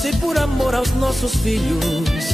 Fosse por amor aos nossos filhos,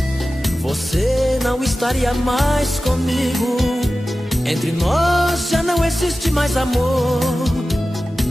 você não estaria mais comigo. Entre nós já não existe mais amor.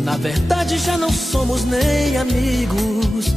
Na verdade, já não somos nem amigos.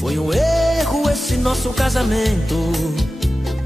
Foi um erro esse nosso casamento.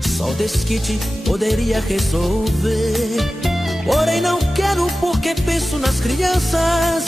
Só o desquite poderia resolver. Porém, não quero porque penso nas crianças.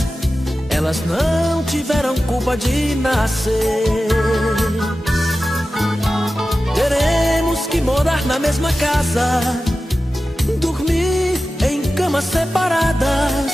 Elas não tiveram culpa de nascer. Teremos que morar na mesma casa, dormir em camas separadas,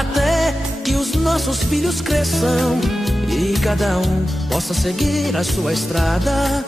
até que os nossos filhos cresçam e cada um possa seguir a sua estrada,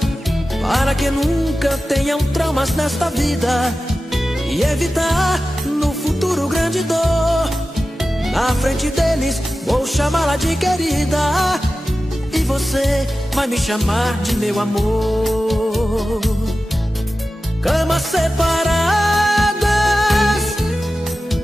para que nunca tenham traumas nesta vida e evitar no futuro grande dor. Na frente deles vou chamá-la de querida você vai me chamar de meu amor. Cama separadas,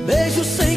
beijos sem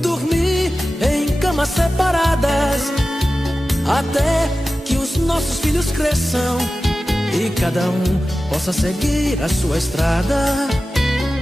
dormir em camas separadas, até que os nossos filhos cresçam e cada um possa seguir a sua estrada,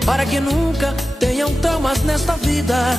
para que nunca tenham traumas nesta vida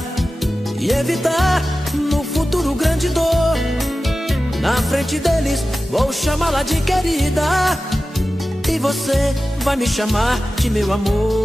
e evitar no futuro grande dor. Na frente deles vou chamá-la de querida e você vai me chamar de meu amor.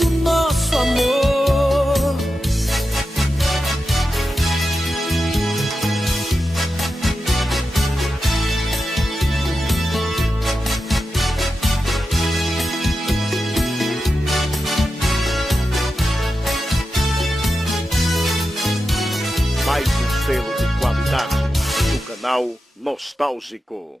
Nostálgico.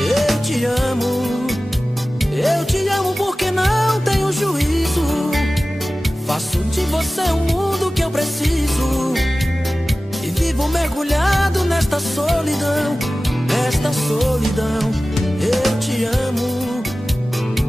Eu te amo, eu te amo porque não tenho juízo. Faço de você o mundo que eu preciso. E vivo mergulhado nesta solidão, nesta solidão. Eu te amo,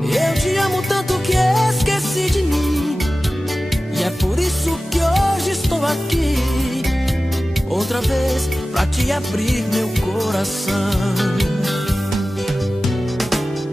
eu te amo tanto que esqueci de mim. E é por isso que hoje estou aqui. Outra vez pra te abrir meu coração.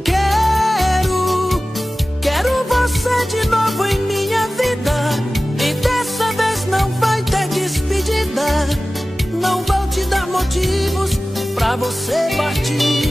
Quero, quero você de novo você partir.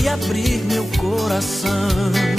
Te abrir meu coração.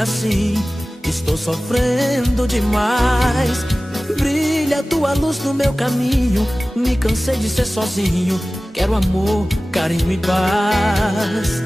Assim. Estou sofrendo demais. Brilha tua luz no meu caminho. Me cansei de ser sozinho. Quero amor, carinho e paz.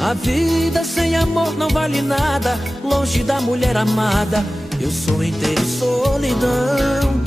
A vida sem amor não vale nada. Longe da mulher amada, eu sou inteiro solidão.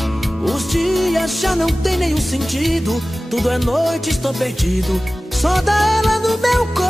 Os dias já não tem nenhum sentido. Tudo é noite, estou perdido. Só dá ela no meu coração.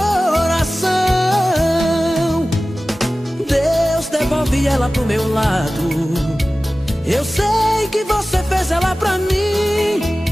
Ela pro meu lado. Eu sei que você fez ela pra mim.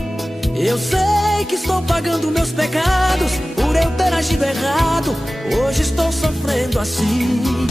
Eu sei que estou pagando meus pecados por eu ter agido errado. Hoje estou sofrendo assim.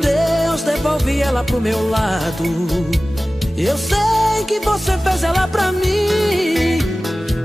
Deus devolve ela pro meu lado. Eu sei que você fez ela pra mim.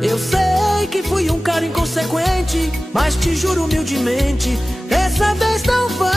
Eu sei que fui um cara inconsequente, mas te juro humildemente, dessa vez não vai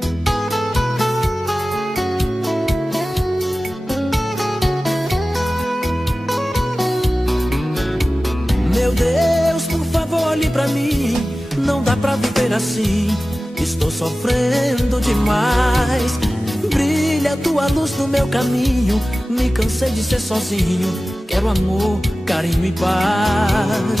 no meu caminho. Me cansei de ser sozinho. Quero amor, carinho e paz.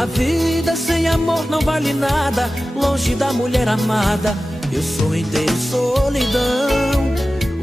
A vida sem amor não vale nada. Longe da mulher amada, eu sou inteiro solidão.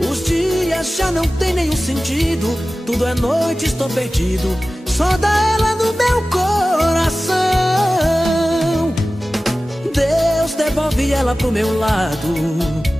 Os dias já não tem nenhum sentido. Tudo é noite, estou perdido. Só dá ela no meu coração. Deus devolve ela pro meu lado.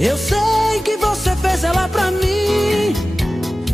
Eu sei que você fez ela pra mim.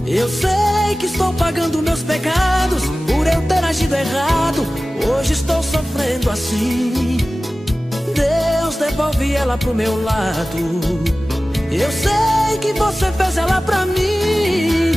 Eu sei que estou pagando meus pecados por eu ter agido errado. Hoje estou sofrendo assim. Deus devolve ela pro meu lado. Eu sei que você fez ela pra mim.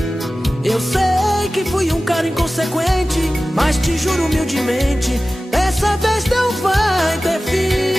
Eu sei que fui um cara inconsequente, mas te juro humildemente, dessa vez não vai ter fim.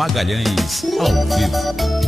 Magalhães, ao vivo.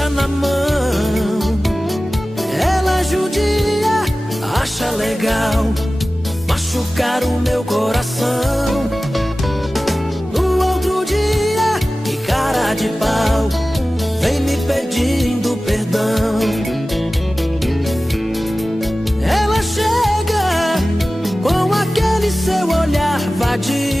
saudade.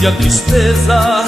Grande a tristeza,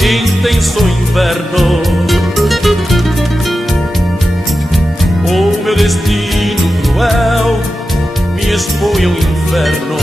intenso inverno. O meu destino cruel me expõe ao inferno.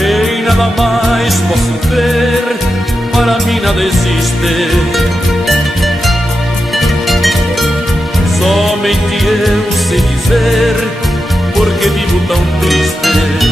Em nada mais posso ver, para mim nada existe. Somente eu sei dizer porque vivo tão triste.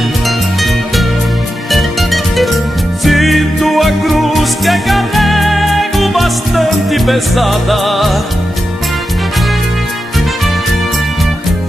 A cruz que carrego bastante pesada.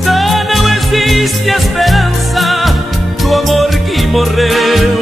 Já não existe esperança do amor que morreu.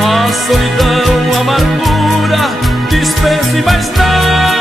A solidão, a amargura, dispense mais nada.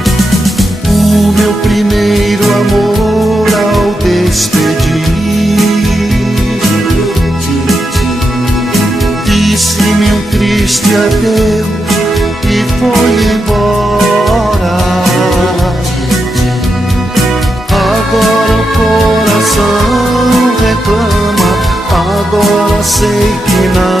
Sei que não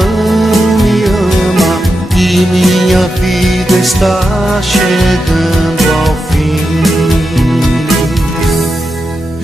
me ama E minha vida está chegando ao fim.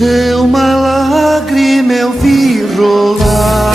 Eu uma lágrima eu vi rolar.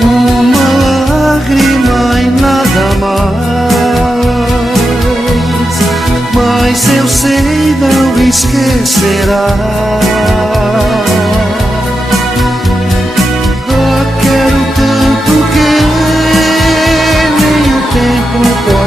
Uma lágrima e nada mais. Mas eu sei não esquecerá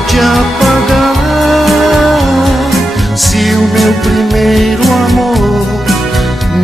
pode apagar. Se o meu primeiro amor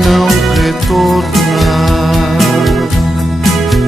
não retornar.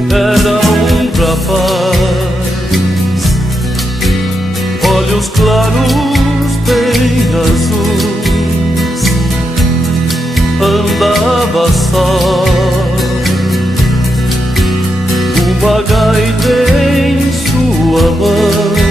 Era um rapaz, olhos claros, bem azuis, andava só, uma gaita em sua mão.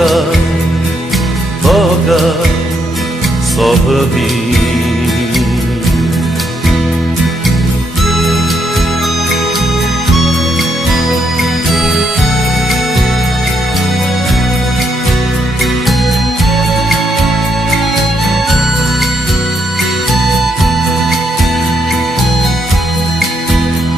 America.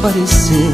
Apareceu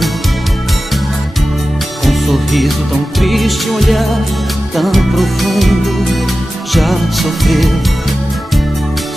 Com um sorriso tão triste, um olhar tão profundo. Já sofreu.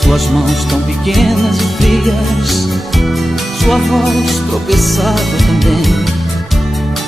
Suas mãos tão pequenas e frias. Sua voz tropeçava também.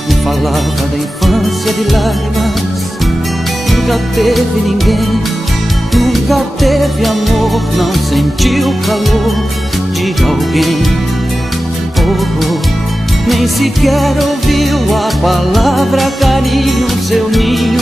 Me falava da infância de lágrimas. Nunca teve ninguém teve amor Não sentiu o calor de alguém oh, oh nem sequer ouviu a palavra carinho, seu ninho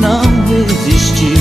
não existiu.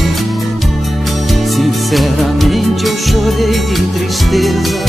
Sinceramente eu chorei de tristeza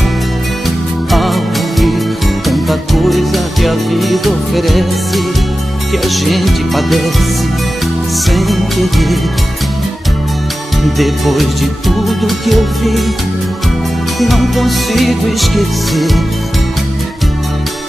ao ouvir tanta coisa que a vida oferece, que a gente padece sem querer. Depois de tudo que eu vi, não consigo esquecer.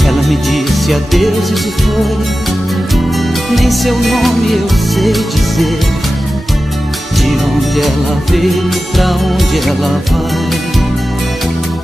Ela me disse adeus e se foi Nem seu nome eu sei dizer. De onde ela veio, pra onde ela vai?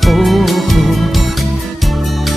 Oh, oh.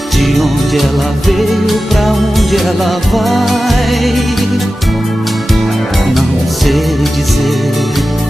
De onde ela veio, pra onde ela vai? Não sei dizer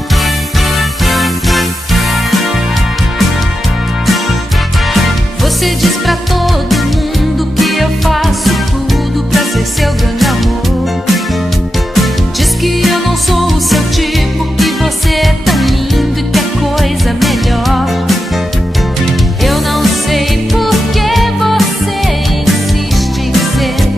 Você diz pra todo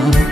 mơ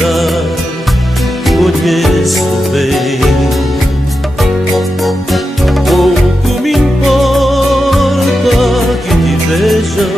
nada conheço bem. Pouco me importa que te vejam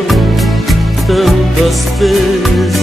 tantas vezes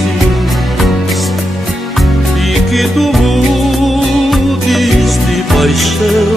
e que tu mudes de paixão.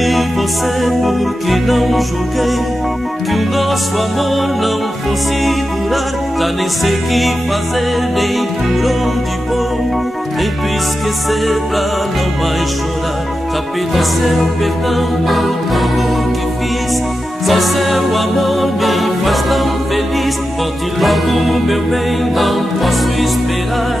Nem sei que fazer nem por onde vou. Tento esquecer pra não mais chorar. Já pedi seu perdão por tudo que fiz. Só seu amor me faz tão feliz. Volte logo, meu bem, não posso esperar.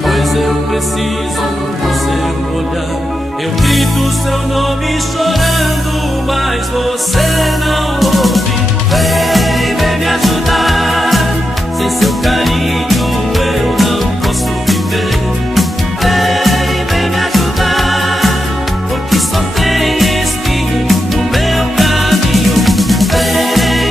Pois eu preciso do seu olhar. Eu grito seu nome chorando, mas você não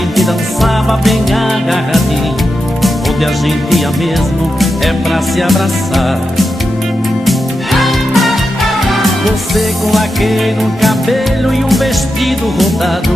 gente dançava bem agarradinho Onde a gente ia mesmo é pra se abraçar Você com laque no cabelo e um vestido rodado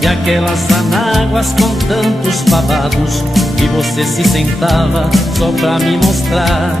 E aquelas sanáguas com tantos babados E você se sentava só pra me mostrar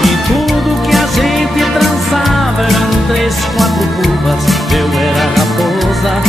e tudo que a gente transava eram três, quatro curvas. Eu era raposa,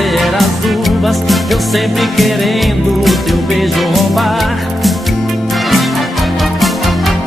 era as uvas. Eu sempre querendo o teu beijo roubar.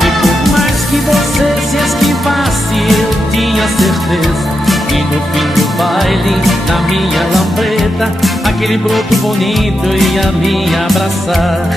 E por mais que você se esquivasse, eu tinha certeza. que no fim do baile, na minha lambreta, aquele broto bonito ia me abraçar.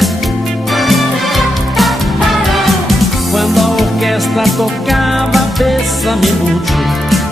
Quando a orquestra tocava Bessa-me muito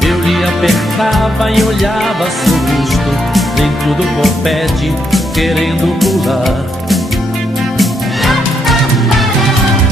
Eu lhe apertava e olhava seu busto Dentro do confete, querendo pular.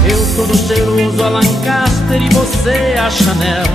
Eu todo cheiroso a Lancaster e você a Chanel.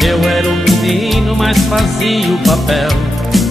Eu era o menino, mas fazia o papel.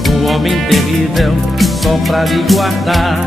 Um homem terrível, só pra lhe guardar.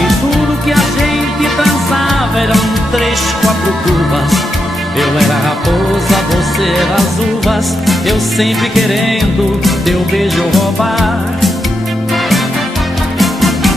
E tudo que a gente dançava eram três, quatro curvas. Eu era raposa, você era as uvas. Eu sempre querendo teu beijo roubar.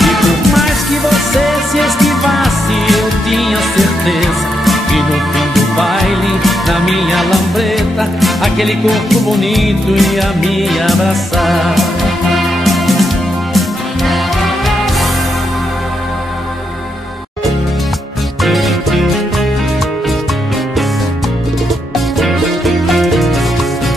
E por mais que você se esquivasse, eu tinha certeza que no fim do baile, na minha lambreta, aquele corpo bonito ia me abraçar.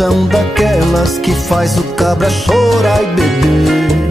Paixão daquelas que faz o cabra chorar e beber.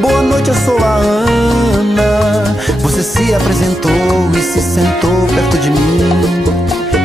Boa noite, eu sou a Ana. Você se apresentou e se sentou perto de mim.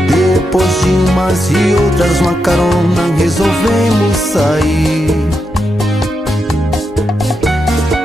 Depois de umas e outras, uma carona, resolvemos sair.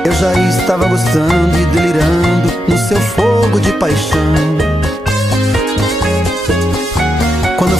Eu já estava gostando e delirando no seu fogo de paixão.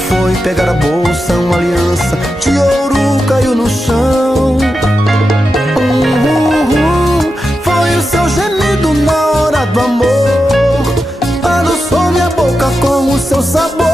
Foi pegar a bolsa, uma aliança de ouro caiu no chão. Hum, hum, hum, foi o seu gemido na hora do amor. Adoçou minha boca com o seu sabor.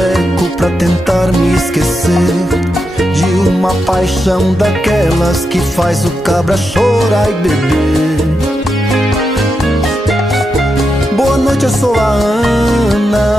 boteco pra tentar me esquecer De uma paixão daquelas que faz o cabra chorar e beber. Boa noite, eu sou a Ana.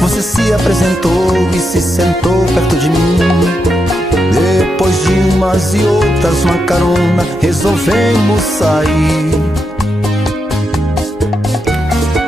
Você se apresentou e se sentou perto de mim. Depois de umas e outras, uma carona Resolvemos sair.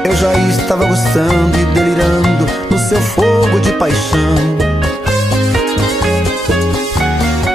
Eu já estava gostando e delirando seu fogo de paixão.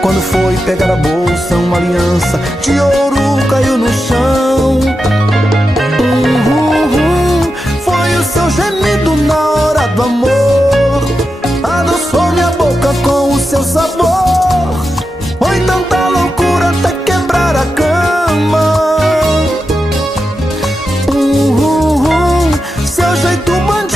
Quando foi pegar a bolsa, uma aliança de ouro caiu no chão. Hum, hum, hum, foi o seu gemido na hora do amor.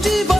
de você.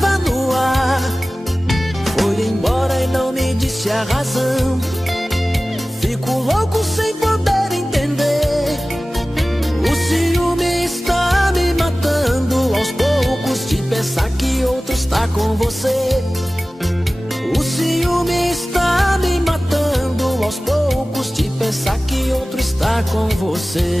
Com você.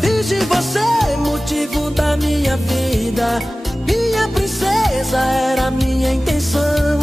Fiz de você motivo da minha vida. Minha princesa era minha intenção.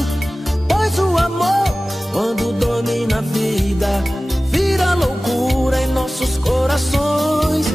Pois o amor, quando domina a vida, vira loucura em nossos corações.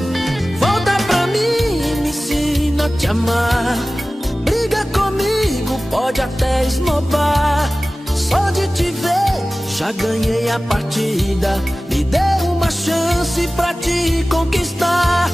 Volta pra mim me ensina a te amar. Briga comigo, pode até esnobar. Já ganhei a partida. Me dê uma chance pra te conquistar.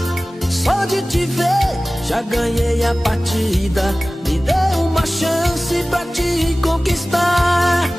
Só de te ver, já ganhei a partida. Me dê uma chance pra te conquistar.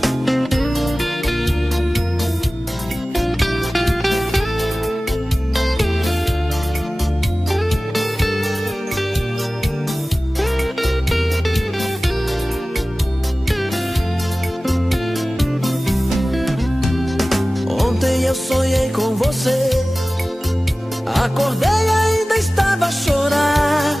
Acordei ainda estava a chorar.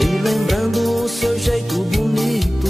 E lembrando o seu jeito bonito.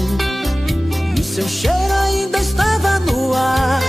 E seu cheiro ainda estava no ar.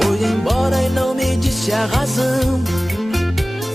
Foi embora e não me disse a razão.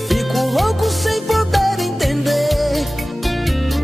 Fico louco sem poder entender.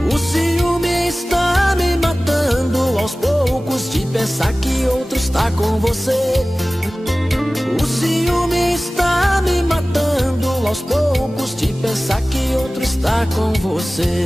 O ciúme está me matando aos poucos de pensar que outro está com você. Aos poucos de pensar que outro está com você.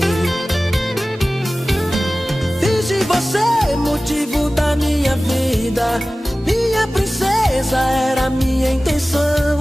Fiz de você motivo da minha vida. Minha princesa era minha intenção.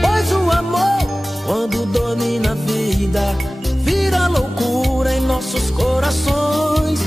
Pois o amor, quando domina a vida, vira loucura em nossos corações.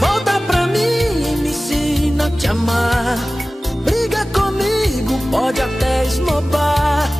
Volta pra mim e me ensina a te amar. Briga comigo, pode até esnobar.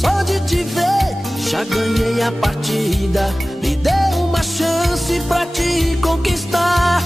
Só de te ver, já ganhei a partida. Me dê uma chance pra te conquistar.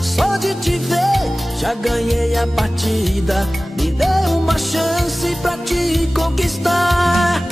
Só de te ver, já ganhei a partida. Me dê uma chance pra te conquistar.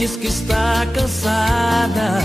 diz que está cansada.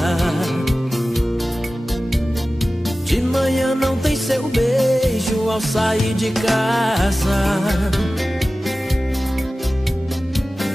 De manhã não tem seu beijo ao sair de casa.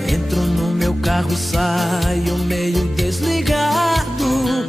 Entro no meu carro e saio meio desligado.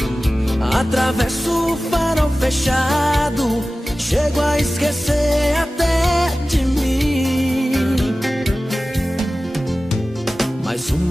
Atravesso o farol fechado. Chego a esquecer até.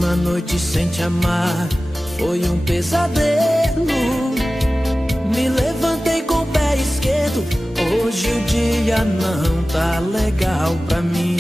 Uma noite sem te amar foi um pesadelo. Me levantei com o pé esquerdo. Hoje o dia não tá legal pra mim.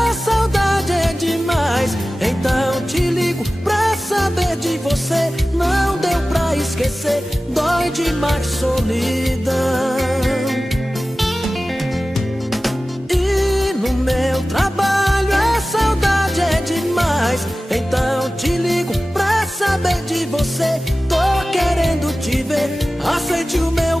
aceite o meu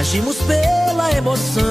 agimos pela emoção.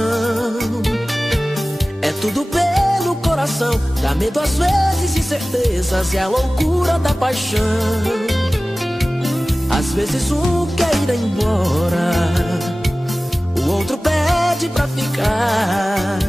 É tudo pelo coração, dá medo às vezes, incertezas e a loucura da paixão. Às vezes um quer ir embora, o outro pede pra ficar.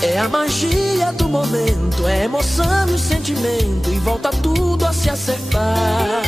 É a magia do momento, é emoção e o sentimento, e volta tudo a se acertar.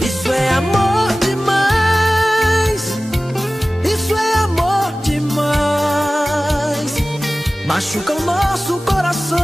Isso é amor Machuca o nosso coração.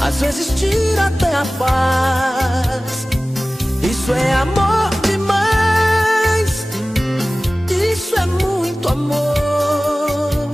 Às vezes tira até a paz. Isso é amor demais. Isso é muito amor.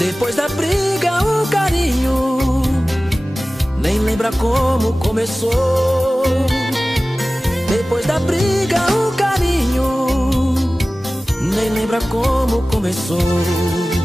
Depois da briga, o carinho. Nem lembra como começou. Depois da briga, o carinho Nem lembra como começou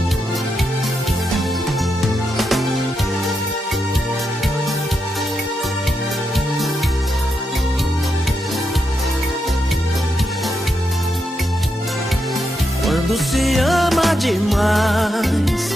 Se ama demais.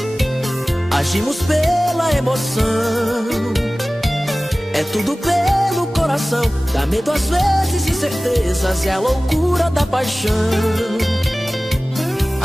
Agimos pela emoção. É tudo pelo coração. Dá medo às vezes, incertezas E a loucura da paixão.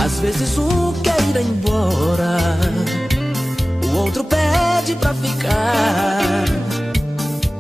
Às vezes um quer ir embora O outro pede pra ficar.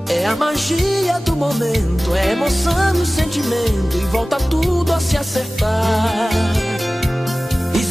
É a magia do momento É emoção e sentimento E volta tudo a se acertar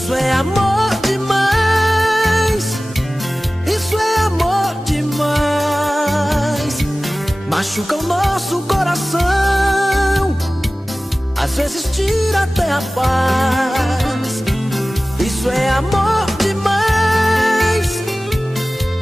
Isso é amor demais. Isso é amor demais. Machuca o nosso coração. Às vezes tira até a paz. Isso é amor demais.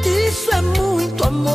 Isso é muito amor.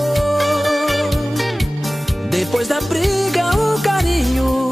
Depois da briga o carinho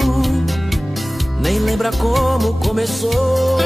Nem lembra como começou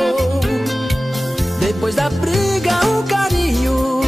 Depois da briga o carinho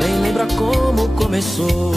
Nem lembra como começou.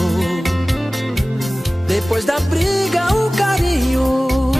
Depois da briga, o carinho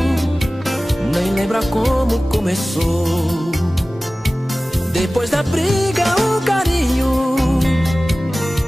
Nem lembra como começou. Depois da briga, o carinho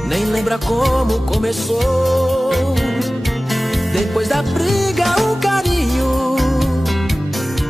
Nem lembra como começou. Depois da briga, o carinho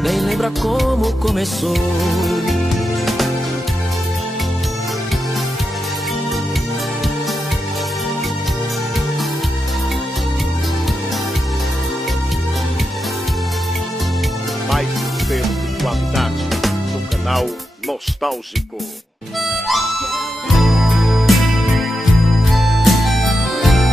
Nem lembra como começou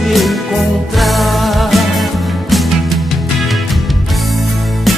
encontrar.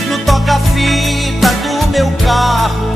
no toca-fita do meu carro.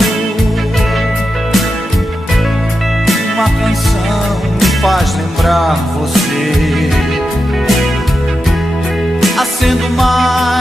Uma canção me faz lembrar você. Acendo mais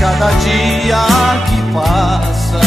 cada dia que passa.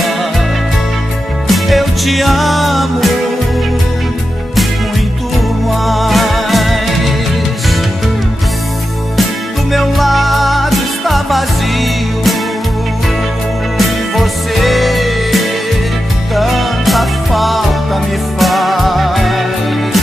Eu te amo muito mais. Do meu lado está vazio. E você tanta falta me faz.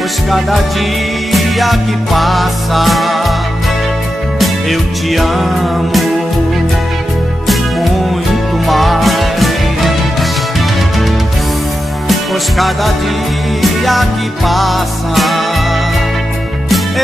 Pois cada dia que passa eu te amo muito mais. Pois cada dia que passa,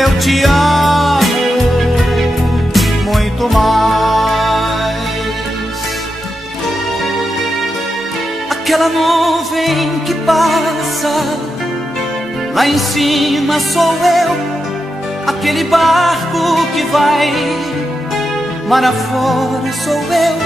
eu te amo muito mais. Aquela nuvem que passa, lá em cima sou eu Aquele barco que vai mar afora sou eu,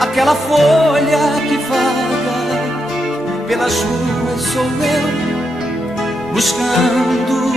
aquela folha que vaga pelas ruas sou eu, buscando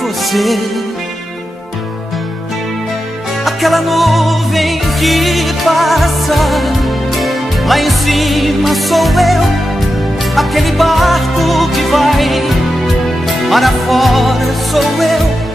você. Aquela nuvem que passa lá em cima sou eu, aquele barco que vai mar afora sou eu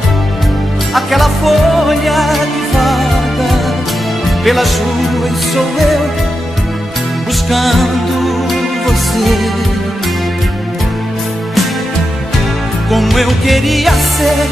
Aquela folha que vaga pelas ruas sou eu, buscando você. Como eu queria ser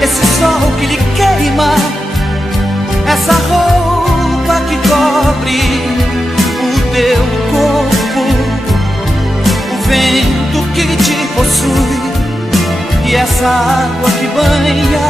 esse sol que lhe queima, essa roupa que cobre o teu corpo, o vento que te possui e essa água que banha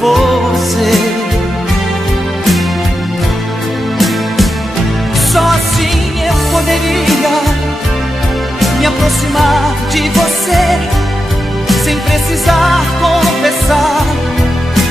você. Só assim eu poderia me aproximar de você, sem precisar confessar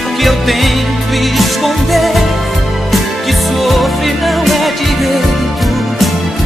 o que eu tento esconder. Que sofre não é direito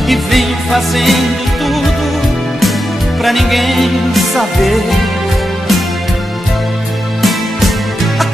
e vem fazendo tudo pra ninguém saber.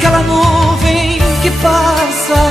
Aquela nuvem que passa.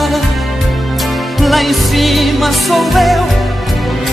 Lá em cima sou eu,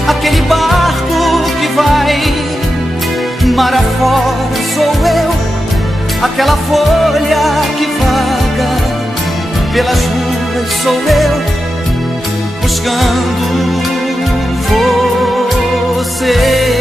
aquele barco que vai mar afora sou eu, aquela folha que vaga pelas ruas sou eu, buscando você.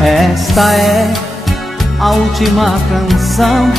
Esta é a última canção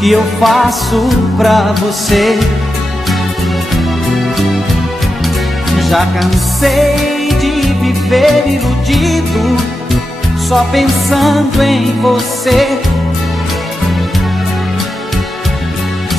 que eu faço pra você. Já cansei de viver iludido, só pensando em você.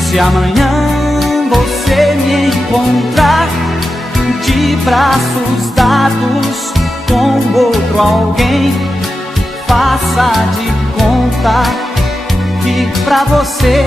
Se amanhã você me encontrar de braços dados com outro alguém faça de conta que pra você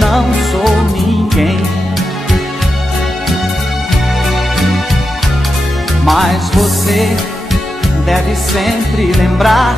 não sou ninguém. Mas você deve sempre lembrar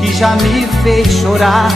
que já me fez chorar.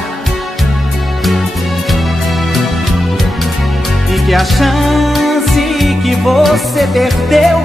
E que a chance que você perdeu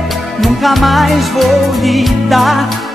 nunca mais vou lhe dar.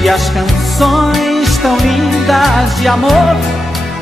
E as canções tão lindas de amor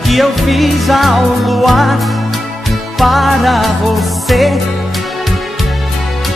que eu fiz ao luar para você.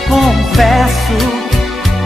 Confesso,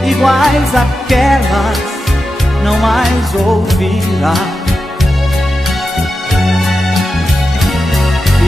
iguais aquelas não mais ouvirá.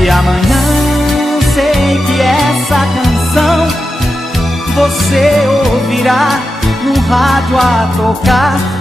E amanhã sei que essa canção você ouvirá no rádio a tocar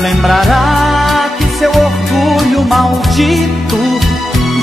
Lembrará que seu orgulho maldito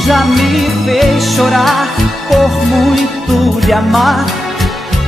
já me fez chorar por muito lhe amar.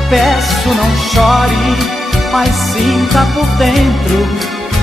Peço não chore, mas sinta por dentro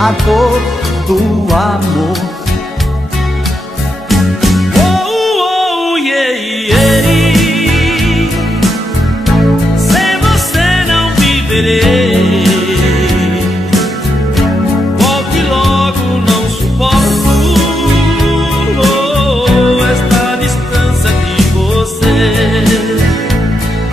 a dor do amor.